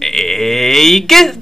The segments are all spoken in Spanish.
¿Y qué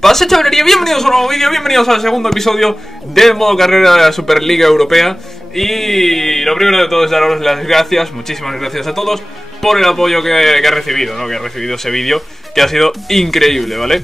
pasa chavalería? Bienvenidos a un nuevo vídeo, bienvenidos al segundo episodio del modo carrera de la Superliga Europea Y lo primero de todo es daros las gracias, muchísimas gracias a todos Por el apoyo que, he recibido, ¿no? Que he recibido ese vídeo, que ha sido increíble, ¿vale?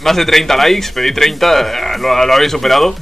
Más de 30 likes, pedí 30, lo, habéis superado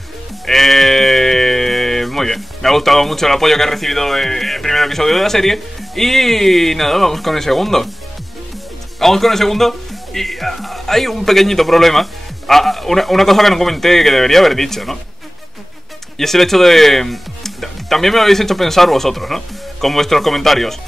eh, muy bien, me ha gustado mucho el apoyo que he recibido el primer episodio de la serie Y nada, vamos con el segundo Vamos con el segundo y ah, hay un pequeñito problema. Ah, una, cosa que no comenté que debería haber dicho, ¿no? Y es el hecho de... También me habéis hecho pensar vosotros, ¿no? Con vuestros comentarios.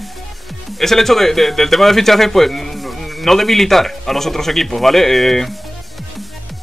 Es el hecho del tema de fichaje, pues, no debilitar a los otros equipos, ¿vale? Eh,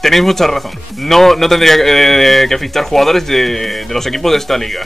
tenéis mucha razón. No, no tendría eh, que fichar jugadores de, los equipos de esta liga.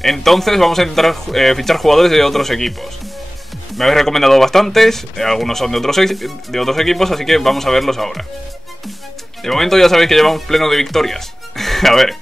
Entonces vamos a intentar eh, fichar jugadores de otros equipos. Me habéis recomendado bastantes, eh, algunos son de otros, de otros equipos, así que vamos a verlos ahora. De momento ya sabéis que llevamos pleno de victorias. a ver.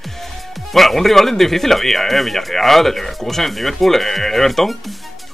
Bueno, algún rival difícil había, ¿eh? Villarreal, el Leverkusen, Liverpool, Everton.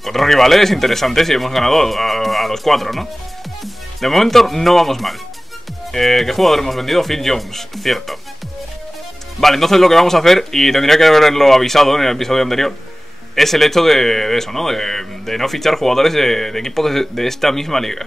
Cuatro rivales interesantes y hemos ganado a, los cuatro, ¿no? De momento no vamos mal. Eh, ¿Qué jugador hemos vendido? Phil Jones, cierto. Vale, entonces lo que vamos a hacer, y tendría que haberlo avisado en el episodio anterior, es el hecho de, eso, ¿no? De, no fichar jugadores de, equipos de, esta misma liga.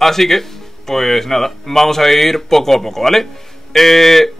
Así que, pues nada, vamos a ir poco a poco, ¿vale? Eh...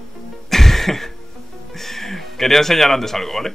Quería enseñar antes algo, ¿vale?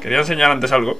Quería enseñar antes algo.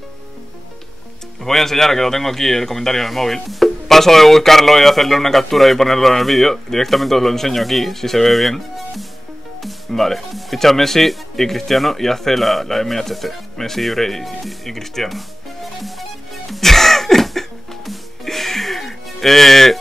Os voy a enseñar que lo tengo aquí el comentario en el móvil. Paso de buscarlo y hacerle una captura y ponerlo en el vídeo. Directamente os lo enseño aquí, si se ve bien. Vale, ficha Messi y Cristiano y hace la, la MHC. Messi, Ibre y, Cristiano. eh,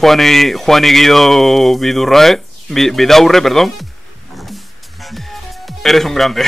Juan, y, Juan y Guido Vidurrae, Vidaurre, perdón. Eres un grande.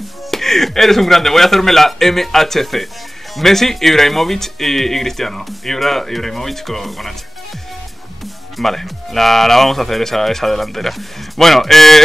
Eres un grande. Voy a hacerme la MHC. Messi, Ibrahimovic y, Cristiano. Ibra, Ibrahimovic con, con H. Vale, la, vamos a hacer esa, esa delantera. Bueno, eh...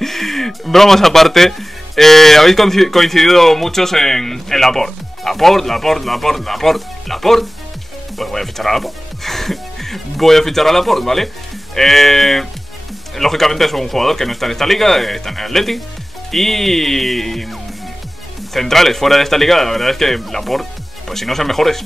bromas aparte. Eh, habéis coincidido muchos en, en Laporte. Laporte, Laporte, Laporte, Laporte, Laporte. Pues voy a fichar a Laporte. voy a fichar a Laporte, ¿vale? Eh, lógicamente es un jugador que no está en esta liga, está en el Atleti. Y centrales fuera de esta liga, la verdad es que Laporte, pues si no es el mejor, es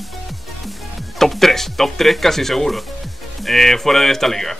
top 3, top 3 casi seguro. Eh, fuera de esta liga.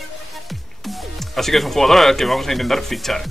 Así que es un jugador al que vamos a intentar fichar.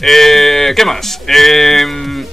Eh, ¿Qué más? Em,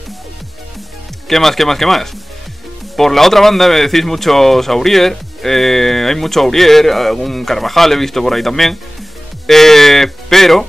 ¿Qué más? ¿Qué más? ¿Qué más? Por la otra banda me decís muchos Aurier. Eh, hay mucho Aurier, algún Carvajal he visto por ahí también. pero...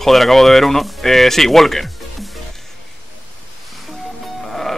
Joder, acabo de ver uno. sí, Walker.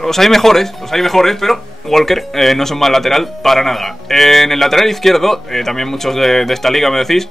Los hay mejores, los hay mejores, pero Walker eh, no es un mal lateral para nada. en el lateral izquierdo, eh, también muchos de, esta liga me decís,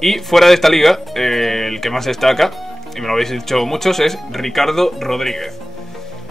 y fuera de esta liga, eh, el que más destaca, y me lo habéis dicho muchos, es Ricardo Rodríguez.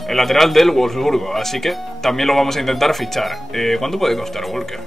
El lateral del Wolfsburgo, así que también lo vamos a intentar fichar. ¿Cuánto puede costar Walker?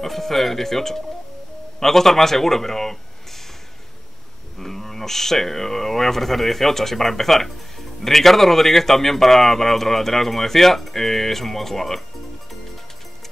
Va a ofrecer 18. Va a costar más seguro, pero... Mm, no sé, voy a ofrecer 18, así para empezar. Ricardo Rodríguez también para, para otro lateral, como decía, eh, es un buen jugador.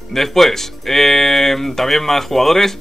Después, eh, también más jugadores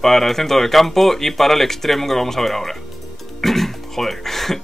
para el centro del campo y para el extremo que vamos a ver ahora. Joder,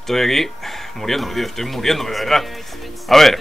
estoy aquí muriéndome, tío, estoy muriéndome, de verdad. A ver,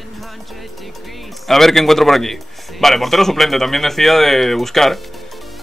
a ver qué encuentro por aquí. Vale, portero suplente, también decía de buscar.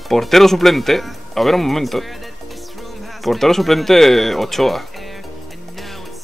Portero suplente, a ver un momento. Portero suplente Ochoa.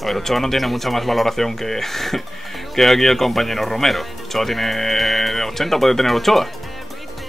A ver, Ochoa no tiene mucha más valoración que, que aquí el compañero Romero. Ochoa tiene 80, puede tener Ochoa.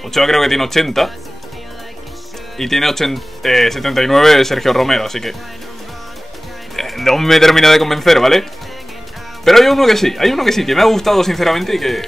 Ochoa creo que tiene 80. Y tiene 79 eh, Sergio Romero, así que... Eh, no me termina de convencer, ¿vale? Pero hay uno que sí, hay uno que sí, que me ha gustado sinceramente y que...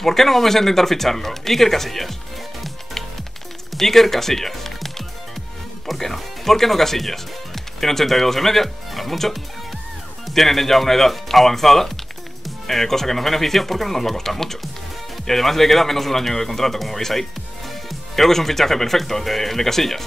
¿Por qué no vamos a intentar ficharlo? Iker Casillas. Iker Casillas. ¿Por qué no? ¿Por qué no Casillas? Tiene 82 de media, no es mucho tienen ya una edad avanzada, eh, cosa que nos beneficia porque no nos va a costar mucho. Y además le queda menos de un año de contrato, como veis ahí. Creo que es un fichaje perfecto, el de, Casillas.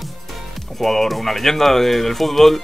Un jugador, una leyenda del fútbol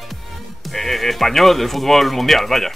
eh, español, del fútbol mundial, vaya.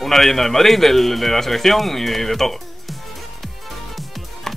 Una leyenda de Madrid, de la selección y de, todo.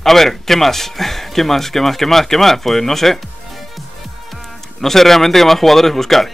A ver, ¿qué más? ¿Qué más? ¿Qué más? ¿Qué más? ¿Qué más? Pues no sé. No sé realmente qué más jugadores buscar.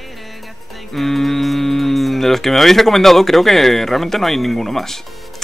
Mm, de los que me habéis recomendado, creo que realmente no hay ninguno más.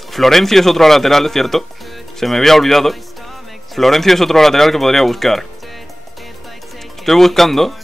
Florencio es otro lateral, ¿cierto? Se me había olvidado. Florencio es otro lateral que podría buscar. Estoy buscando.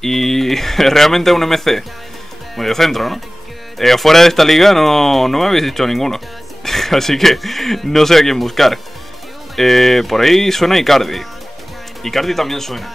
Y realmente un MC. Medio centro, ¿no? Eh, fuera de esta liga no, no me habéis dicho ninguno. Así que no sé a quién buscar. Eh, por ahí suena Icardi. Icardi también suena.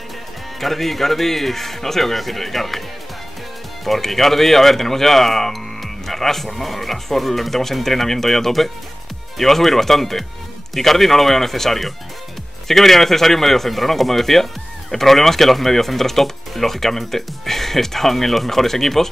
Icardi, Icardi... No sé lo que decir de Icardi. Porque Icardi, a ver, tenemos ya mm, a Rashford, ¿no? Rashford le metemos entrenamiento ya a tope. Y va a subir bastante. Icardi no lo veo necesario. Sí que vería necesario un medio centro, ¿no? Como decía. El problema es que los mediocentros top, lógicamente, están en los mejores equipos.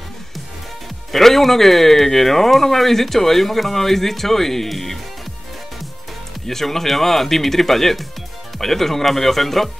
Pero hay uno que, no, no, me habéis dicho, hay uno que no me habéis dicho y... Y ese uno se llama Dimitri Payet. Payet es un gran mediocentro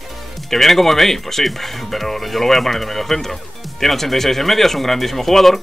que viene como MI, pues sí, pero yo lo voy a poner de mediocentro. Tiene 86 en media, es un grandísimo jugador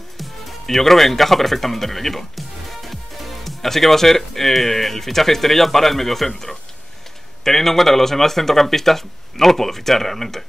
y yo creo que encaja perfectamente en el equipo. Así que va a ser eh, el fichaje estrella para el mediocentro. Teniendo en cuenta que los demás centrocampistas no los puedo fichar realmente.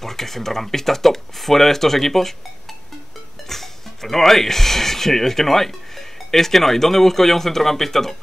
Porque centrocampistas top fuera de estos equipos pues no hay. Es que, no hay. Es que no hay. ¿Dónde busco yo un centrocampista top?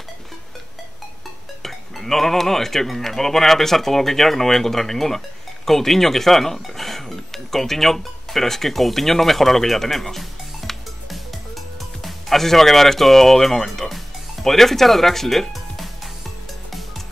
No, no, no, no. Es que me puedo poner a pensar todo lo que quiera que no voy a encontrar ninguno. Coutinho quizá, ¿no? Coutinho... Pero es que Coutinho no mejora lo que ya tenemos. Así se va a quedar esto de momento. ¿Podría fichar a Draxler?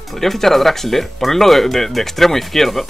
Podría fichar a Draxler, ponerlo de, extremo izquierdo.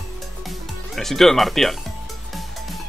En el sitio de Martial.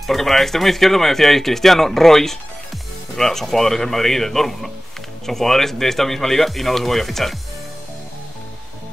Porque para el extremo izquierdo me decíais Cristiano, Royce, claro, son jugadores del Madrid y del Dortmund, ¿no? Son jugadores de esta misma liga y no los voy a fichar.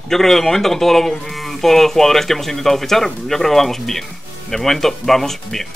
Yo creo que de momento, con mm, todos los jugadores que hemos intentado fichar, yo creo que vamos bien. De momento, vamos bien.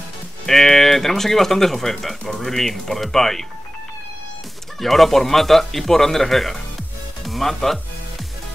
Eh, tenemos aquí bastantes ofertas. Por Berlin, por Depay. Y ahora por Mata y por Andrés Herrera. Mata.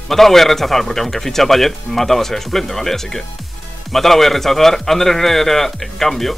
Mata la voy a rechazar, porque aunque ficha Payet, Mata va a ser suplente, ¿vale? Así que... Mata la voy a rechazar. Andrés Herrera, en cambio,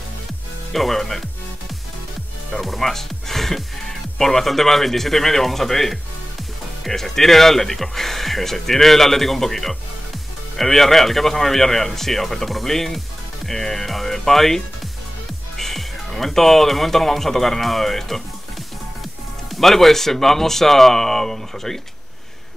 que lo voy a vender. Pero por más. por bastante más, 27 y medio vamos a pedir. Que se estire el Atlético. que se estire el Atlético un poquito. El Villarreal, ¿qué pasa con el Villarreal? Sí, oferta por Blin, eh, la de Pai. De momento, de no vamos a tocar nada de esto. Vale, pues vamos a. Vamos a seguir.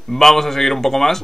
Vamos a seguir un poco más.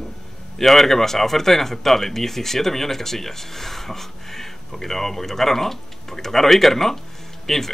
Y a ver qué pasa. Oferta inaceptable. 17 millones casillas. un, poquito, poquito caro, ¿no? Un poquito caro Iker, ¿no? 15.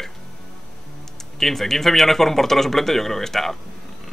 15, 15 millones por un portero suplente yo creo que está...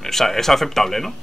Es, aceptable, ¿no?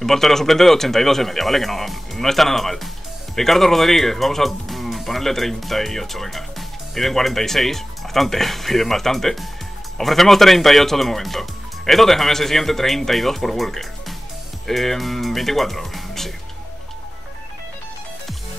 Un portero suplente de 82 y media, ¿vale? Que no, no está nada mal. Ricardo Rodríguez, vamos a mm, ponerle 38, venga. Piden 46, bastante, piden bastante. Ofrecemos 38 de momento. Esto déjame ese siguiente 32 por Walker. 24, em, sí.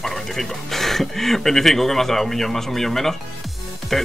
Bueno, 25. 25, ¿qué más da? Un millón más, un millón menos.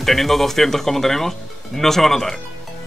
teniendo 200 como tenemos, no se va a notar.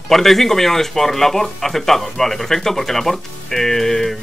45 millones por Laporte, aceptados. Vale, perfecto, porque Laporte... Eh,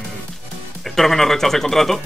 espero que no rechace el contrato.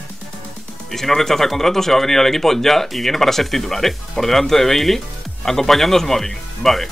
Y si no rechaza el contrato, se va a venir al equipo ya y viene para ser titular, ¿eh? Por delante de Bailey, acompañando Smalling. Vale.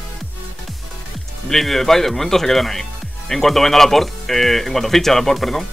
Blind y Depay de momento se quedan ahí. En cuanto venda Laporte, eh, en cuanto ficha Laporte, perdón,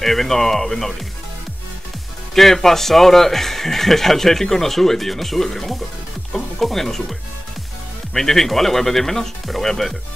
eh, vendo, vendo a Blind. ¿Qué pasa ahora? el Atlético no sube, tío, no sube. ¿Pero cómo, cómo, cómo que no sube? 25, ¿vale? Voy a pedir menos, pero voy a pedir...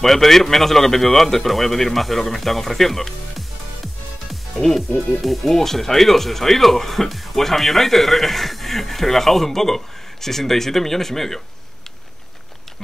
Voy a pedir menos de lo que he pedido antes, pero voy a pedir más de lo que me están ofreciendo. Uh, uh, uh, uh, uh se les ha ido, se les ha ido. Pues a United, relajaos un poco. 67 millones y medio.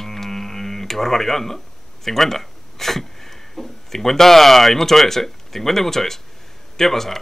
Mmm, qué barbaridad, ¿no? 50. 50 y mucho es, ¿eh? 50 y mucho es. ¿Qué pasa?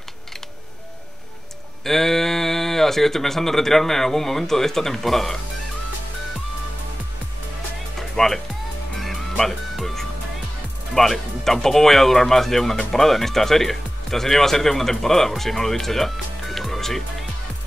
Eh, así que estoy pensando en retirarme en algún momento de esta temporada. Pues vale. Vale, pues... Vale, tampoco voy a durar más de una temporada en esta serie. Esta serie va a ser de una temporada, por si no lo he dicho ya. Yo creo que sí.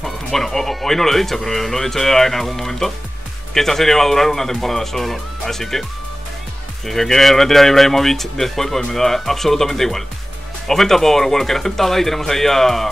Bueno, hoy no lo he dicho, pero lo he dicho ya en algún momento. Que esta serie va a durar una temporada solo. Así que... Si se quiere retirar Ibrahimovic después, pues me da absolutamente igual. Oferta por Walker aceptada y tenemos ahí a...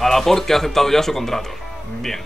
A Laporte que ha aceptado ya su contrato. Bien.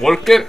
Walker...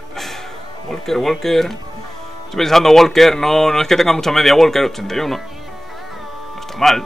Walker, Walker... Estoy pensando Walker, no, no es que tenga mucha media Walker, 81. No está mal.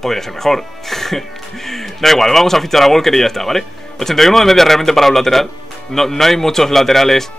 Podría ser mejor. da igual, vamos a fichar a Walker y ya está, ¿vale? 81 de media realmente para un lateral. No, no hay muchos laterales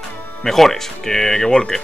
mejores que, que, Walker.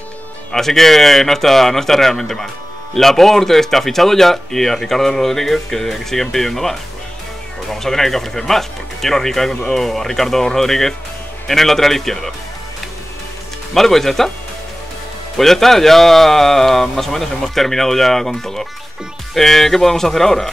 Así que no está, no está realmente mal. Laporte está fichado ya y a Ricardo Rodríguez que, siguen pidiendo más. Pues, pues, vamos a tener que ofrecer más porque quiero a Ricardo, a Ricardo Rodríguez en el lateral izquierdo. Vale, pues ya está. Pues ya está, ya más o menos hemos terminado ya con todo. Eh, ¿Qué podemos hacer ahora?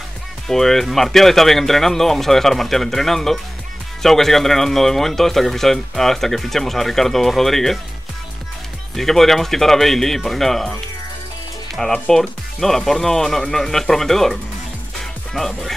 Pues Martial está bien entrenando, vamos a dejar Martial entrenando. Chau que siga entrenando de momento hasta que, fichemos a Ricardo Rodríguez. Y es que podríamos quitar a Bailey y poner a, a Laporte. No, Laporte no, no, no, es prometedor. Pues nada, pues...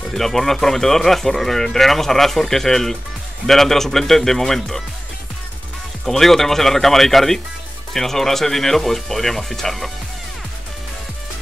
Pues si Laporte no es prometedor, Rashford. Entrenamos a Rashford, que es el delantero suplente de momento. Como digo, tenemos en la recámara Icardi. Si nos sobrase dinero, pues podríamos ficharlo.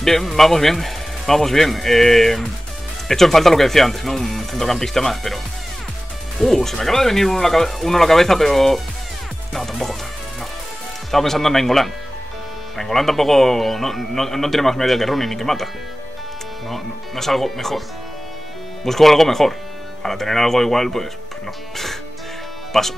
Bien, vamos bien. Vamos bien. Eh, he hecho en falta lo que decía antes, ¿no? Un centrocampista más, pero... Uh, se me acaba de venir uno a la, cabeza, pero... No, tampoco. No. Estaba pensando en Nainggolan. Nainggolan tampoco... No, tiene más media que Rooney ni que mata. No, no, es algo mejor. Busco algo mejor. Para tener algo igual, pues, pues no. Paso.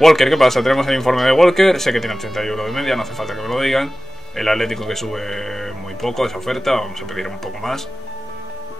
Walker, ¿qué pasa? Tenemos el informe de Walker, sé que tiene 80 euros de media, no hace falta que me lo digan. El Atlético que sube muy poco esa oferta, vamos a pedir un poco más.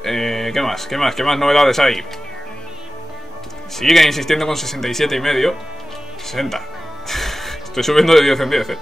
Eh, ¿Qué más? ¿Qué más? ¿Qué más novedades hay? Sigue insistiendo con 67 y medio. 60. Estoy subiendo de 10 en 10, eh.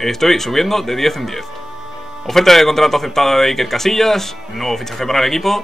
Estoy subiendo de 10 en 10. Oferta de contrato aceptada de Iker Casillas. Nuevo fichaje para el equipo.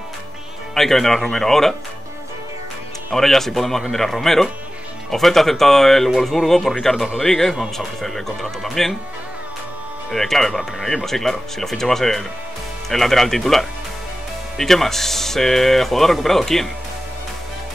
Hay que vender a Romero ahora. Ahora ya sí podemos vender a Romero. Oferta aceptada del Wolfsburgo por Ricardo Rodríguez. Vamos a ofrecerle el contrato también. Eh, clave para el primer equipo, sí, claro. Si lo ficho va a ser el lateral titular. ¿Y qué más? Eh, ¿Jugador recuperado? ¿Quién?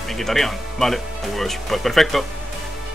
Me quitarían. Vale, pues, pues perfecto.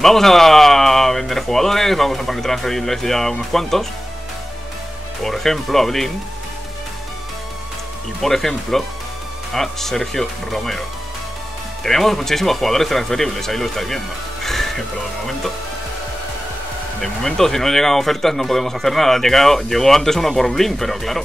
Vamos a vender jugadores. Vamos a poner transferibles ya unos cuantos. Por ejemplo, a Blin. Y por ejemplo, a Sergio Romero. Tenemos muchísimos jugadores transferibles, ahí lo estáis viendo. Pero de momento... De momento, si no llegan ofertas, no podemos hacer nada. Llegado, llegó antes uno por Blin, pero claro,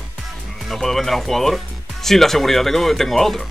no puedo vender a un jugador sin la seguridad que tengo a otro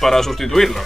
para, sustituirlo.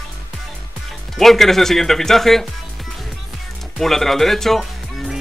Walker es el siguiente fichaje. Un lateral derecho.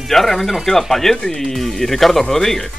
Ya realmente nos queda Payet y, y Ricardo Rodríguez.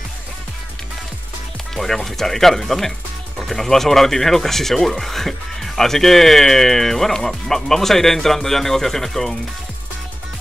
Podríamos fichar a Icardi también. Porque nos va a sobrar dinero casi seguro. Así que, bueno, vamos a ir entrando ya en negociaciones con...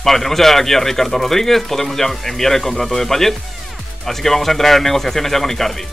Vale, tenemos ya aquí a Ricardo Rodríguez, podemos ya enviar el contrato de Payet. Así que vamos a entrar en negociaciones ya con Icardi.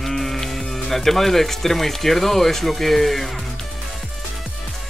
Mm, el tema del extremo izquierdo es lo que...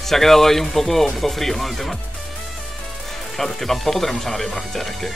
Se ha quedado ahí un poco, frío, ¿no? El tema. Claro, es que tampoco tenemos a nadie para fichar, es que...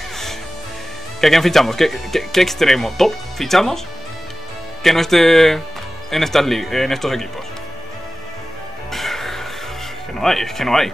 ¿Que ¿A quién fichamos? ¿Qué, extremo top fichamos? Que no esté en, estas en estos equipos no hay, es que no hay.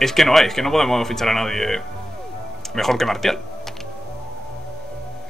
Es que no hay, es que no podemos fichar a nadie mejor que Martial.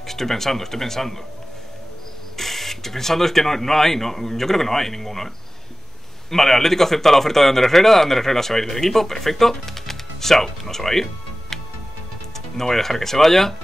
Estoy pensando, estoy pensando. Estoy pensando es que no, no hay, no, yo creo que no hay ninguno, ¿eh? Vale, Atlético acepta la oferta de Andrés Herrera. Andrés Herrera se va a ir del equipo, perfecto. Sau no se va a ir. No voy a dejar que se vaya.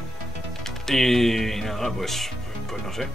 Y nada, pues, pues no sé.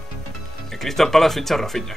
El Crystal Palace ficha a Rafinha.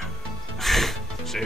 sí.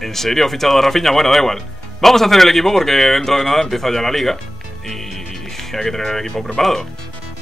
¿En serio? ¿Ha fichado a Rafinha? Bueno, da igual. Vamos a hacer el equipo porque dentro de nada empieza ya la liga. Y hay que tener el equipo preparado.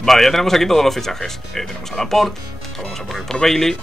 Vale, ya tenemos aquí todos los fichajes. Eh, tenemos a Laporte. Lo vamos a poner por Bailey.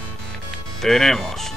Tenemos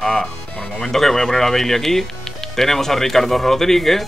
a... Bueno, un momento que voy a poner a Bailey aquí. Tenemos a Ricardo Rodríguez.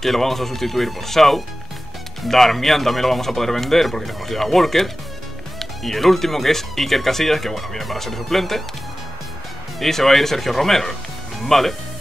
Que lo vamos a sustituir por Shaw. Darmian también lo vamos a poder vender porque tenemos ya a Walker. Y el último que es Iker Casillas, que bueno, viene para ser suplente. Y se va a ir Sergio Romero. Vale.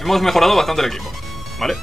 Hemos mejorado bastante el equipo. ¿Vale?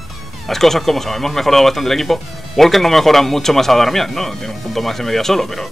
Las cosas como son. Hemos mejorado bastante el equipo. Walker no mejora mucho más a Darmian, ¿no? Tiene un punto más de media solo, pero...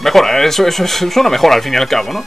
Mejora, eso, es una mejora al fin y al cabo, ¿no?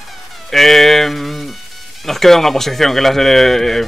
Eh, nos queda una posición que eh,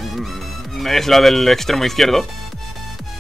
es la del extremo izquierdo.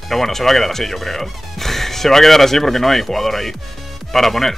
Pero bueno, se va a quedar así, yo creo. se va a quedar así porque no hay jugador ahí para poner.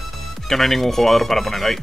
Que no hay ningún jugador para poner ahí.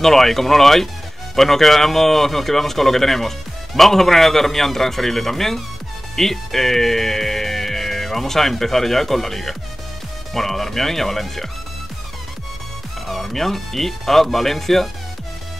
No lo hay, como no lo hay, pues nos quedamos, nos quedamos con lo que tenemos. Vamos a poner a Darmian transferible también. Y eh, vamos a empezar ya con la liga. Bueno, a Darmian y a Valencia. a Darmian y a Valencia.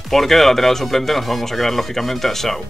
Porque de lateral suplente nos vamos a quedar lógicamente a Shaw.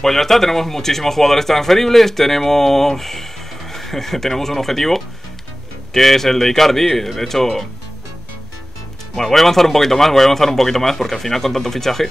Pues ya está, tenemos muchísimos jugadores transferibles, tenemos tenemos un objetivo que es el de Icardi, de hecho bueno, voy a avanzar un poquito más, voy a avanzar un poquito más porque al final con tanto fichaje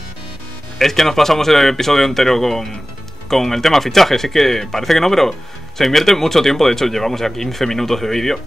es que nos pasamos el episodio entero con, con el tema fichajes, es que parece que no, pero se invierte mucho tiempo, de hecho llevamos ya 15 minutos de vídeo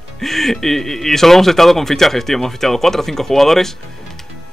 y, y, solo hemos estado con fichajes, tío, hemos fichado 4 o 5 jugadores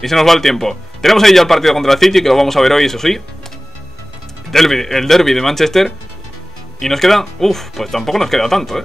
y se nos va el tiempo. Tenemos ahí ya el partido contra el City, que lo vamos a ver hoy, eso sí, el derby de Manchester. Y nos queda... Uf, pues tampoco nos queda tanto, ¿eh?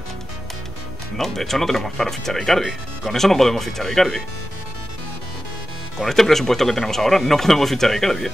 No, de hecho no tenemos para fichar a Icardi. Con eso no podemos fichar a Icardi. Con este presupuesto que tenemos ahora no podemos fichar a Icardi, ¿eh?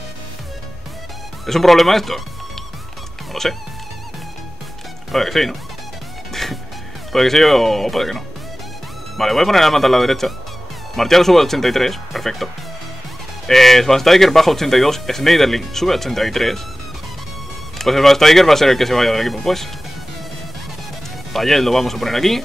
¿Es un problema esto? No lo sé. Puede que sí, ¿no? puede que sí o puede que no. Vale, voy a poner a matar a la derecha. Martial sube a 83, perfecto. Eh, Van baja a 82, Schneiderlin sube a 83. Pues Van va a ser el que se vaya del equipo, pues. Payet lo vamos a poner aquí.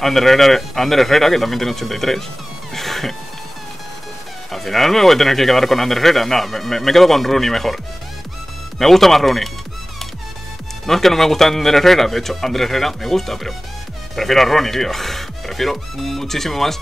Ander Herrera, Herrera que también tiene 83. Al final me voy a tener que quedar con Ander Herrera. No, me, quedo con Rooney mejor. Me gusta más Rooney. No es que no me gusta Ander Herrera, de hecho, Ander Herrera me gusta, pero prefiero a Rooney, tío. Prefiero muchísimo más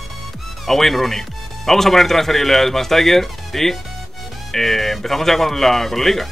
a Wayne Rooney. Vamos a poner transferible a Van Tiger y eh, empezamos ya con la, con la liga.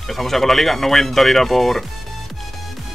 Empezamos ya con la liga. No voy a intentar ir a por...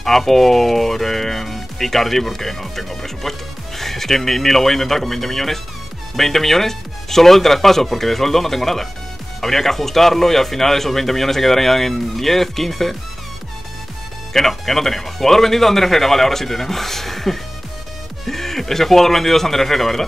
A por... Eh, Icardi porque no tengo presupuesto. Es que ni, lo voy a intentar con 20 millones. 20 millones solo del traspaso, porque de sueldo no tengo nada. Habría que ajustarlo y al final esos 20 millones se quedarían en 10, 15. Que no, que no tenemos. Jugador vendido Andrés Herrera, vale, ahora sí tenemos. Ese jugador vendido es Andrés Herrera, ¿verdad?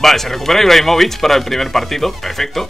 Vale, se recupera Ibrahimovic para el primer partido, perfecto.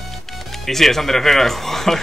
Y sí, es Andrés Herrera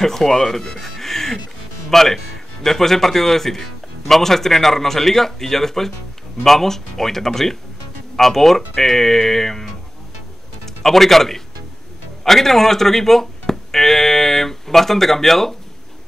el jugador. Vale, después del partido de City. Vamos a estrenarnos en Liga y ya después vamos, o intentamos ir, a por... Eh, a. Aquí tenemos nuestro equipo eh, bastante cambiado.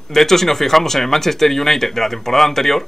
De hecho, si nos fijamos en el Manchester United de la temporada anterior,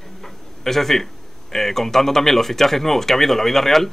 es decir, eh, contando también los fichajes nuevos que ha habido en la vida real,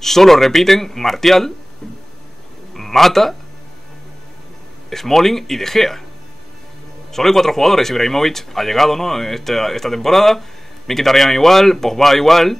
solo repiten Martial, Mata, Smalling y De Gea. Solo hay cuatro jugadores. Ibrahimovic ha llegado, ¿no? Esta, esta temporada. Mkhitaryan igual, va igual.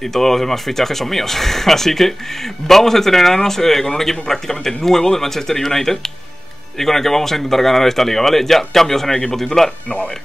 Y todos los demás fichajes son míos. Así que vamos a estrenarnos eh, con un equipo prácticamente nuevo del Manchester United. Y con el que vamos a intentar ganar esta liga, ¿vale? Ya, cambios en el equipo titular, no va a haber.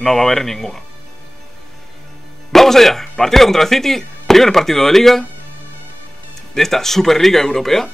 No va a haber ninguno. Vamos allá. Partido contra el City. Primer partido de liga. De esta Superliga Europea.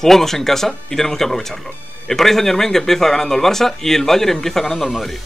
Jugamos en casa y tenemos que aprovecharlo. El Paris Saint Germain que empieza ganando al Barça y el Bayern empieza ganando al Madrid.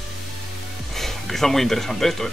Empieza muy interesante esto, ¿eh?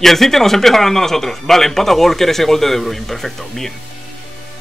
Y el City nos empieza ganando a nosotros. Vale, empata Walker ese gol de De Bruyne. Perfecto, bien.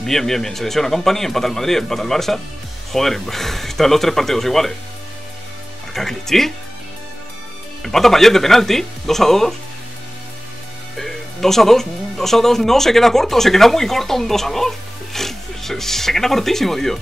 Bien, bien, bien. Se lesiona Company, empata al Madrid, empata al Barça. Joder, están los tres partidos iguales. ¿Marca Clichy? Empata Payet de penalti. 2 a 2. 2 a 2. 2 a 2. No, se queda corto. Se queda muy corto un 2 a 2. Se, se queda cortísimo, tío.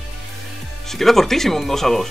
Se queda cortísimo un 2 a 2.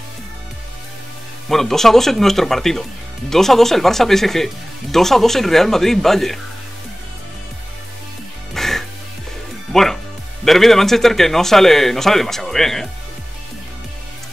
Bueno, 2 a 2 es nuestro partido. 2 a 2 el Barça PSG. 2 a 2 el Real Madrid Valle. bueno, Derby de Manchester que no sale, no sale demasiado bien, ¿eh?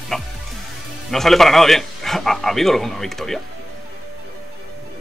No. No sale para nada bien. ¿Ha, ¿Ha, habido alguna victoria?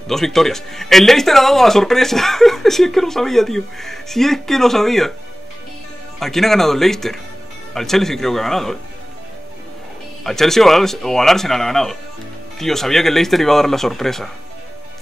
Dos victorias. El Leicester ha dado la sorpresa. si es que lo sabía, tío. Si es que lo sabía. ¿A quién ha ganado el Leicester? Al Chelsea creo que ha ganado, ¿eh? Al Chelsea o al, Arsenal ha ganado. Tío, sabía que el Leicester iba a dar la sorpresa.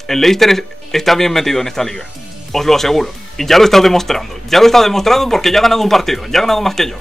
El Leicester está bien metido en esta liga. Os lo aseguro. Y ya lo está demostrando. Ya lo está demostrando porque ya ha ganado un partido. Ya ha ganado más que yo.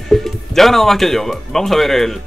ya ha ganado más que yo. Vamos a ver el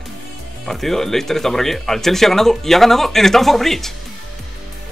partido. El Leicester está por aquí. Al Chelsea ha ganado y ha ganado en Stamford Bridge.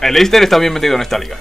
El Leicester está bien metido en esta liga.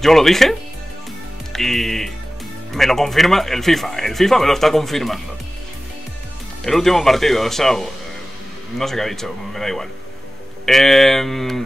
Yo lo dije. Y me lo confirma el FIFA. El FIFA me lo está confirmando. El último partido, o sea, no sé qué ha dicho, me da igual. Eh,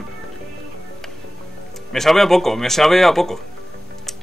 me sabe a poco, me sabe a poco.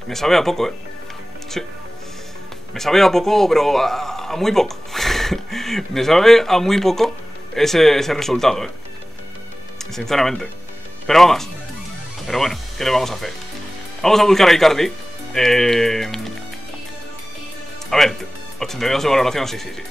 Me sabe a poco, eh. Sí. Me sabe a poco, pero a, muy poco. me sabe a muy poco ese, ese resultado, eh. Sinceramente. Pero vamos. Pero bueno, ¿qué le vamos a hacer? Vamos a buscar a Icardi. Eh, A ver, 82 de valoración, sí, sí, sí.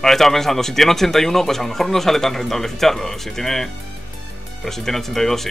Vale, estaba pensando, si tiene 81, pues a lo mejor no sale tan rentable ficharlo. Si tiene... Pero si tiene 82, sí.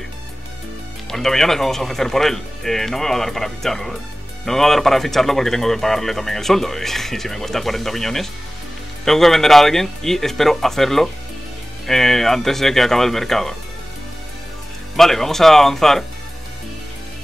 40 millones vamos a ofrecer por él. Eh, no me va a dar para ficharlo, ¿eh? No me va a dar para ficharlo porque tengo que pagarle también el sueldo. Y si me cuesta 40 millones, tengo que vender a alguien y espero hacerlo eh, antes de que acabe el mercado. Vale, vamos a avanzar.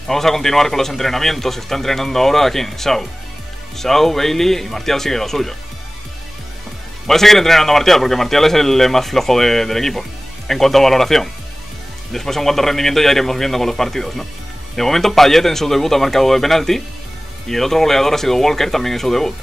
Vamos a continuar con los entrenamientos. Está entrenando ahora a quién? Shaw. Shaw, Bailey y Martial sigue lo suyo. Voy a seguir entrenando a Martial porque Martial es el más flojo del equipo. En cuanto a valoración. Después en cuanto a rendimiento ya iremos viendo con los partidos, ¿no? De momento Payet en su debut ha marcado de penalti. Y el otro goleador ha sido Walker también en su debut.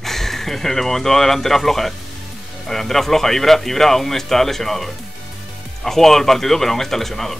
de momento la delantera floja, ¿eh? La delantera floja. Ibra, Ibra aún está lesionado, ¿eh? Ha jugado el partido pero aún está lesionado.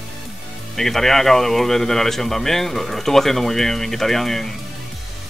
Mkhitaryan acaba de volver de la lesión también. Lo, estuvo haciendo muy bien Mkhitaryan en,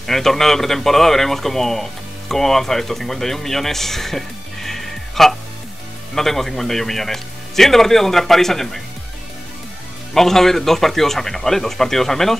en el torneo de pretemporada. Veremos cómo, cómo avanza esto. 51 millones. ja. No tengo 51 millones. Siguiente partido contra Paris Saint Germain. Vamos a ver dos partidos al menos, ¿vale? Dos partidos al menos.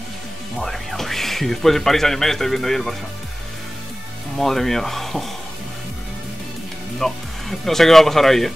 Madre mía, Y después el Paris Saint Germain estoy viendo ahí el Barça. Madre mía. No. No sé qué va a pasar ahí, ¿eh?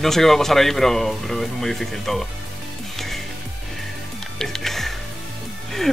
No sé qué va a pasar ahí, pero es muy difícil todo.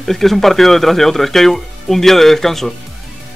Es, que es un partido detrás de otro. Es que hay un, día de descanso.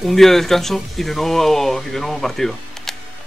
Un día de descanso y de nuevo, y de nuevo partido.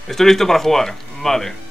Estoy listo para jugar. Vale.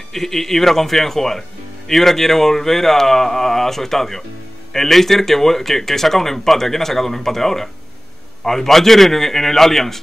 Ibra confía en jugar. Ibra quiere volver a, su estadio. El Leicester que, que, saca un empate. ¿A quién ha sacado un empate ahora? Al Bayern en, el Allianz.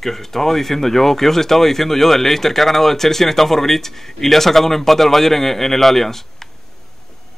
¿Qué os estaba diciendo yo? ¿Qué os estaba diciendo yo del Leicester que ha ganado el Chelsea en Stamford Bridge y le ha sacado un empate al Bayern en, el Allianz?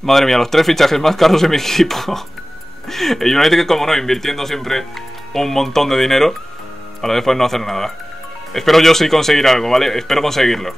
Madre mía, los tres fichajes más caros de mi equipo. el United, como no, invirtiendo siempre un montón de dinero para después no hacer nada. Espero yo sí conseguir algo, ¿vale? Espero conseguirlo.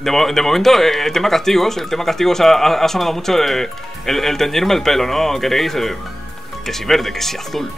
De, momento, eh, el tema castigos, el tema castigos ha, sonado mucho el, el, teñirme el pelo, ¿no? ¿Queréis? Eh, que si verde, que si azul.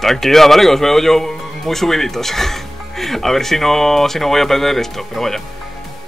Tranquilidad, ¿vale? Que os veo yo muy subiditos. a ver si no, si no voy a perder esto, pero vaya.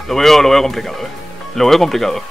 Lo veo, lo veo complicado, ¿eh? Lo veo complicado.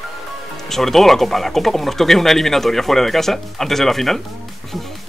Sobre todo la copa. La copa, como nos toque una eliminatoria fuera de casa, antes de la final.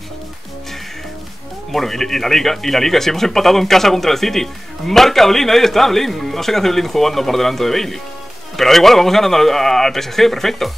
Bueno, y, la liga, y la liga, si hemos empatado en casa contra el City. Marca Blin, ahí está Blin. No sé qué hace Blin jugando por delante de Bailey. Pero da igual, vamos ganando al, PSG, perfecto.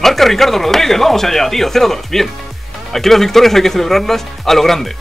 Marca Ricardo Rodríguez, vamos allá, tío, 0-2, bien. Aquí las victorias hay que celebrarlas a lo grande.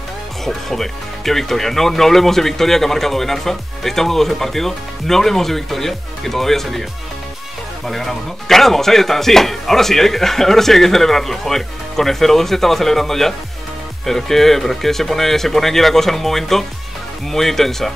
joder, qué victoria. No, no hablemos de victoria que ha marcado Benarfa. Está 1-2 el partido. No hablemos de victoria, que todavía se liga. Vale, ganamos, ¿no? ¡Ganamos! Ahí está, sí. Ahora sí, ahora sí hay que celebrarlo. Joder, con el 0-2 se estaba celebrando ya. Pero es que, pero es que se, pone, se pone aquí la cosa en un momento muy tensa.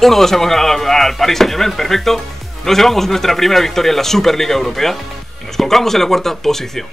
1-2 hemos ganado al Paris Saint Germain, perfecto. Nos llevamos nuestra primera victoria en la Superliga Europea y nos colocamos en la cuarta posición.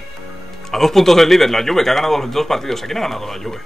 A dos puntos del líder, la Juve, que ha ganado los dos partidos. ¿A quién ha ganado la Juve?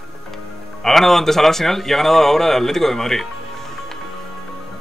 Ha ganado antes al Arsenal y ha ganado ahora al Atlético de Madrid.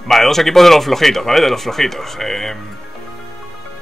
Vale, dos equipos de los flojitos, ¿vale? De los flojitos. Eh,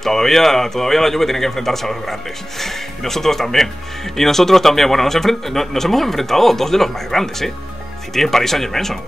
Todavía, todavía la Juve tiene que enfrentarse a los grandes. y nosotros también. Y nosotros también. Bueno, nos, hemos enfrentado a dos de los más grandes, ¿eh? City y Paris Saint Germain son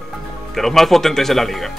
de los más potentes de la liga.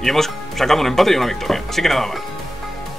Y hemos sacado un empate y una victoria. Así que nada mal.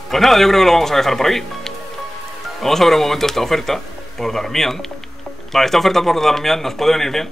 Pues nada, yo creo que lo vamos a dejar por aquí. Vamos a ver un momento esta oferta por Darmian. Vale, esta oferta por Darmian nos puede venir bien.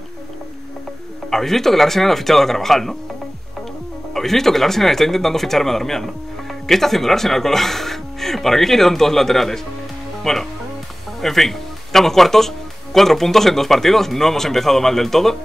Habéis visto que el Arsenal ha fichado a Carvajal, ¿no? Habéis visto que el Arsenal está intentando ficharme a Darmian, ¿no? ¿Qué está haciendo el Arsenal? ¿Para qué quiere tantos laterales? Bueno, en fin, estamos cuartos, cuatro puntos en dos partidos, no hemos empezado mal del todo.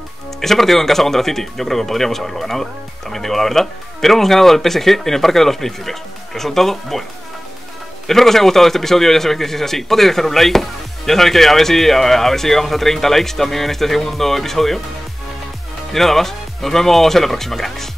Ese partido en casa contra City, yo creo que podríamos haberlo ganado, también digo la verdad. Pero hemos ganado al PSG en el Parque de los Príncipes. Resultado, bueno. Espero que os haya gustado este episodio, ya sabéis que si es así, podéis dejar un like. Ya sabéis que a ver si, a ver si llegamos a 30 likes también en este segundo episodio. Y nada más, nos vemos en la próxima, cracks.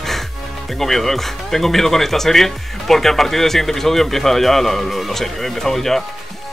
Tengo miedo, eh. tengo miedo con esta serie porque a partir del siguiente episodio empieza ya lo, serio. ¿eh? Empezamos ya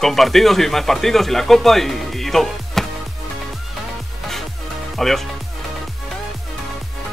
con partidos y más partidos y la copa y todo. Adiós.